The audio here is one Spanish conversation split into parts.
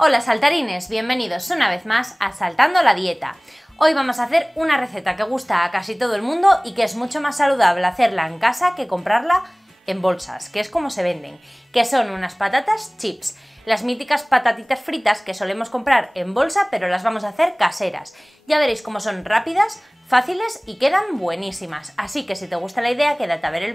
Hola saltarines, bienvenidos una vez más a Saltando la Dieta. Hoy vamos a hacer una receta que gusta a casi todo el mundo y que es mucho más saludable hacerla en casa que comprarla en bolsas, que es como se venden, que son unas patatas chips, las míticas patatitas fritas que solemos comprar en bolsa, pero las vamos a hacer caseras. Ya veréis cómo son rápidas, fáciles y quedan buenísimas. Así que si te gusta la idea, quédate a ver el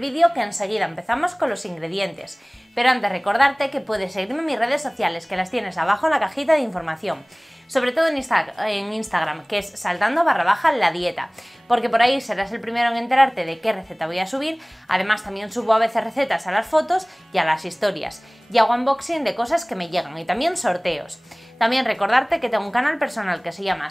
vídeo que enseguida empezamos con los ingredientes. Pero antes recordarte que puedes seguirme en mis redes sociales, que las tienes abajo en la cajita de información sobre todo en, Instagram, que es saltando barra baja la dieta, porque por ahí serás el primero en enterarte de qué receta voy a subir, además también subo a veces recetas a las fotos y a las historias, y hago unboxing de cosas que me llegan y también sorteos. También recordarte que tengo un canal personal que se llama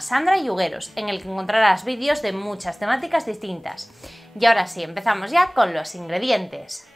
Sandra Yugueros, en el que encontrarás vídeos de muchas temáticas distintas. Y ahora sí, empezamos ya con los ingredientes.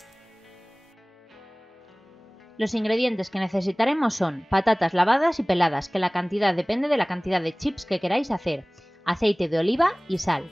Los ingredientes que necesitaremos son patatas lavadas y peladas, que la cantidad depende de la cantidad de chips que queráis hacer, aceite de oliva y sal.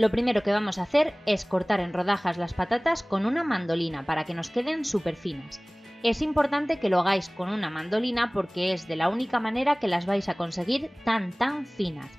Lo primero que vamos a hacer es cortar en rodajas las patatas con una mandolina para que nos queden súper finas. Es importante que lo hagáis con una mandolina porque es de la única manera que las vais a conseguir tan tan finas.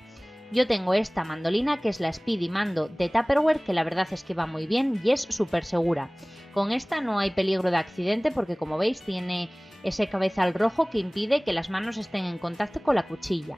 Yo tengo esta mandolina que es la Speedy Mando de Tupperware, que la verdad es que va muy bien y es súper segura. Con esta no hay peligro de accidente porque como veis tiene ese cabezal rojo que impide que las manos estén en contacto con la cuchilla.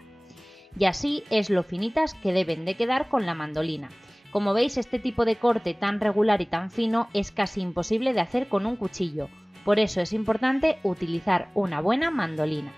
Y así es lo finitas que deben de quedar con la mandolina. Como veis este tipo de corte tan regular y tan fino es casi imposible de hacer con un cuchillo, por eso es importante utilizar una buena mandolina.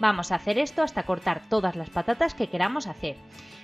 Vamos a hacer esto hasta cortar todas las patatas que queramos hacer.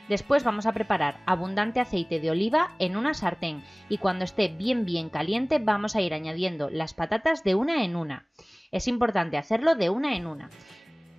Después vamos a preparar abundante aceite de oliva en una sartén y cuando esté bien bien caliente vamos a ir añadiendo las patatas de una en una. Es importante hacerlo de una en una.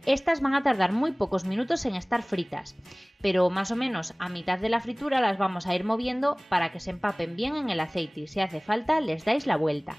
Estas van a tardar muy pocos minutos en estar fritas, pero más o menos a mitad de la fritura las vamos a ir moviendo para que se empapen bien en el aceite y si hace falta les dais la vuelta.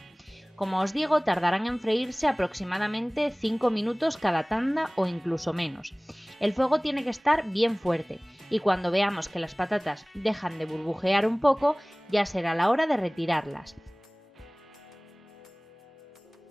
Como os digo, tardarán en freírse aproximadamente 5 minutos cada tanda o incluso menos. El fuego tiene que estar bien fuerte y cuando veamos que las patatas dejan de burbujear un poco, ya será la hora de retirarlas.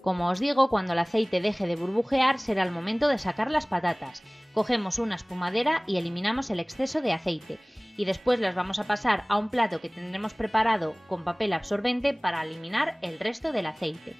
Como os digo, cuando el aceite deje de burbujear será el momento de sacar las patatas. Cogemos una espumadera y eliminamos el exceso de aceite y después las vamos a pasar a un plato que tendremos preparado con papel absorbente para eliminar el resto del aceite.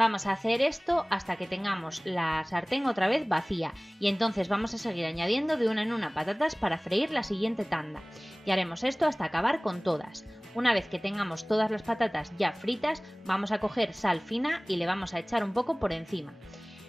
Vamos a hacer esto hasta que tengamos la sartén otra vez vacía y entonces vamos a seguir añadiendo de una en una patatas para freír la siguiente tanda y haremos esto hasta acabar con todas. Una vez que tengamos todas las patatas ya fritas vamos a coger sal fina y le vamos a echar un poco por encima.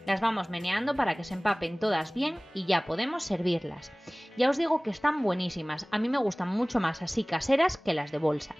Las vamos meneando para que se empapen todas bien y ya podemos servirlas. Ya os digo que están buenísimas, a mí me gustan mucho más así caseras que las de bolsa.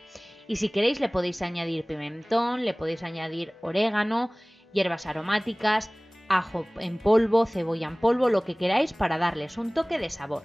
Y si queréis le podéis añadir pimentón, le podéis añadir orégano, hierbas aromáticas, ajo en polvo, cebolla en polvo, lo que queráis para darles un toque de sabor.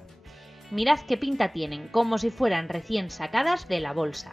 Mirad qué pinta tienen, como si fueran recién sacadas de la bolsa.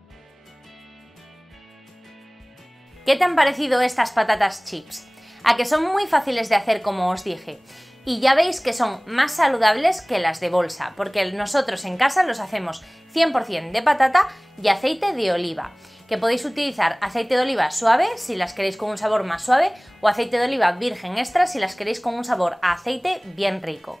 ¿Qué te han parecido estas patatas chips? A que son muy fáciles de hacer como os dije. Y ya veis que son más saludables que las de bolsa, porque nosotros en casa los hacemos 100% de patata y aceite de oliva que podéis utilizar aceite de oliva suave si las queréis con un sabor más suave o aceite de oliva virgen extra si las queréis con un sabor a aceite bien rico.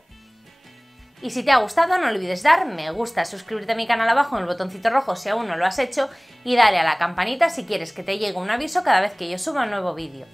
Y si te ha gustado no olvides dar me gusta, suscribirte a mi canal abajo en el botoncito rojo si aún no lo has hecho y dale a la campanita si quieres que te llegue un aviso cada vez que yo suba un nuevo vídeo.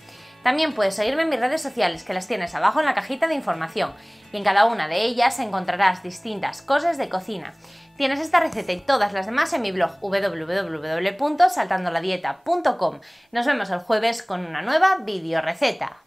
También puedes seguirme en mis redes sociales que las tienes abajo en la cajita de información y en cada una de ellas encontrarás distintas cosas de cocina. Tienes esta receta y todas las demás en mi blog www.saltandoladieta.com. Nos vemos el jueves con una nueva video receta.